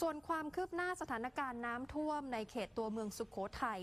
ส่วนความคืบหน้าสถานการณ์น้ำท่วมในเขตตัวเมืองสุขโขทัย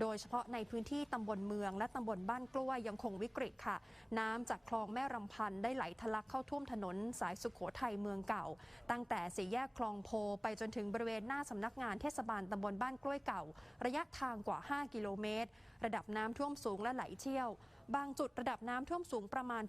โดยเฉพาะในพื้นที่ตำบลเมืองและตำบลบ้านกล้วยยังคงวิกฤตค่ะ น้ำจากคลองแม่รำพันได้ไหลทะลักเข้าท่วมถนนสายสุขโขทัยเมืองเก่า ตั้งแต่สี่แยกคลองโพไปจนถึงบริเวณหน้าสำนักงานเทศบาลตำบลบ้านกล้วยเก่า ระยะทางกว่า 5 กิโลเมตร ระดับน้ำท่วมสูงและไหลเชี่ยว บางจุดระดับน้ำท่วมสูงประมาณ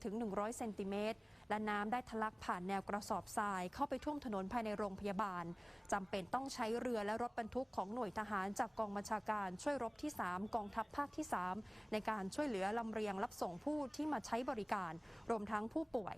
80-100 เซนติเมตร และน้ำได้ทะลักผ่านแนวกระสอบทราย เข้าไปท่วมถนนภายในโรงพยาบาลจำเป็นต้องใช้เรือและรถบรรทุกของหน่วยทหารจากกองบัญชาการช่วยรบที่ 3 กองทัพภาคที่ 3 ในการช่วยเหลือลำเรียงรับส่งผู้ที่มาใช้บริการ รวมทั้งผู้ป่วย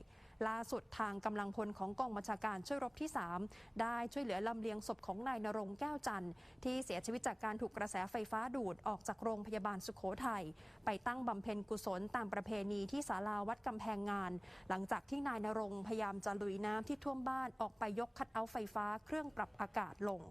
ล่าสุดทางกำลังพลของกองบัญชาการช่วยรบที่ 3 ได้ช่วยเหลือลำเลียงศพของนายนรงแก้วจันทร์ที่เสียชีวิตจากการถูกกระแสไฟฟ้าดูดออกจากโรงพยาบาลสุขโขทัยไปตั้งบำเพ็ญกุศลตามประเพณีที่ศาลาวัดกำแพงงาน หลังจากที่นายนรงพยายามจะลุยน้ำที่ท่วมบ้านออกไปยกคัดเอาไฟฟ้าเครื่องปรับอากาศลง